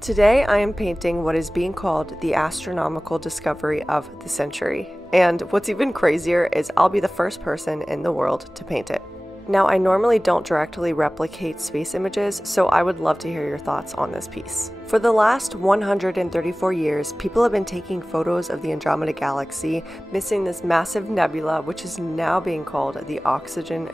Today I am painting what is being called the astronomical discovery of the century. And what's even crazier is I'll be the first person in the world to paint it. Now, I normally don't directly replicate space images, so I would love to hear your thoughts on this piece. For the last 134 years, people have been taking photos of the Andromeda Galaxy, missing this massive nebula, which is now being called the Oxygen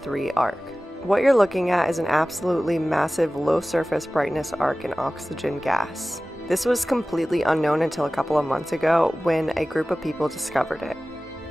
3 Arc. What you're looking at is an absolutely massive low surface brightness arc in oxygen gas. This was completely unknown until a couple of months ago when a group of people discovered it.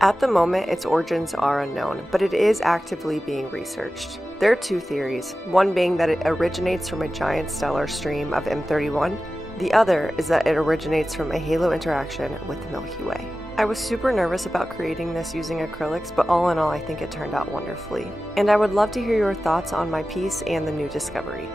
At the moment, its origins are unknown, but it is actively being researched. There are two theories, one being that it originates from a giant stellar stream of M31, the other is that it originates from a halo interaction with the Milky Way. I was super nervous about creating this using acrylics, but all in all, I think it turned out wonderfully. And I would love to hear your thoughts on my piece and the new discovery.